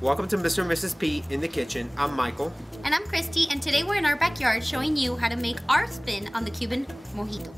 Welcome to Mr. and Mrs. P in the kitchen. I'm Michael. And I'm Christy, and today we're in our backyard showing you how to make our spin on the Cuban mojito.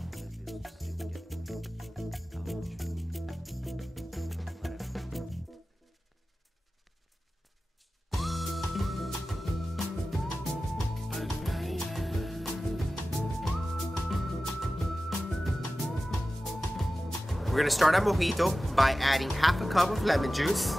We're gonna start our mojito by adding half a cup of lemon juice,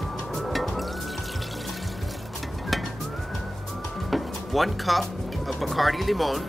one cup of Bacardi Limon,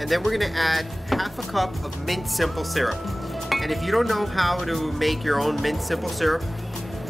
and then we're gonna add half a cup of mint simple syrup. And if you don't know how to make your own mint simple syrup,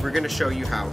we're gonna show you how.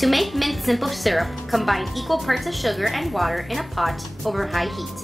To make mint simple syrup, combine equal parts of sugar and water in a pot over high heat.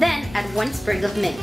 Then add one sprig of mint.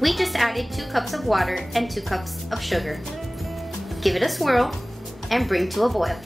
We just added 2 cups of water and 2 cups of sugar. Give it a swirl and bring to a boil.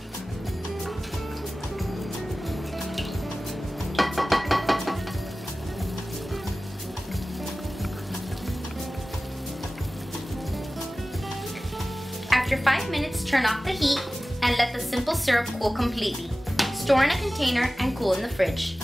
After 5 minutes, turn off the heat and let the simple syrup cool completely. Store in a container and cool in the fridge.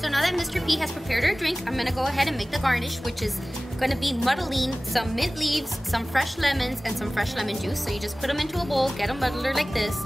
So now that Mr. P has prepared our drink, I'm gonna go ahead and make the garnish, which is gonna be muddling some mint leaves, some fresh lemons, and some fresh lemon juice. So you just put them into a bowl, get a muddler like this,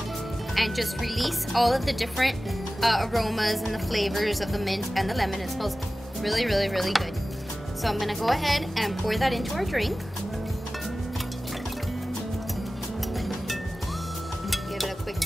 and just release all of the different uh, aromas and the flavors of the mint and the lemon. It smells really, really, really good. So I'm gonna go ahead and pour that into our drink.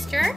Stir.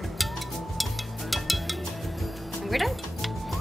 And we're done.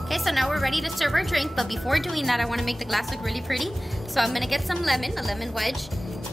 Okay, so now we're ready to serve our drink, but before doing that, I wanna make the glass look really pretty. So I'm gonna get some lemon, a lemon wedge,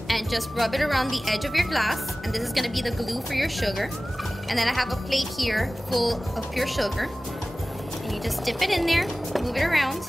and just rub it around the edge of your glass. And this is gonna be the glue for your sugar. And then I have a plate here full of pure sugar. And you just dip it in there, move it around.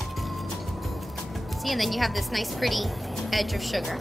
See, and then you have this nice pretty edge of sugar.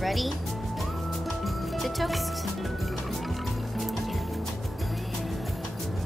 Ready to toast.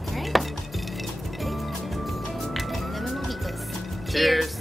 Alright. Ready? Lemon mojitos. Cheers.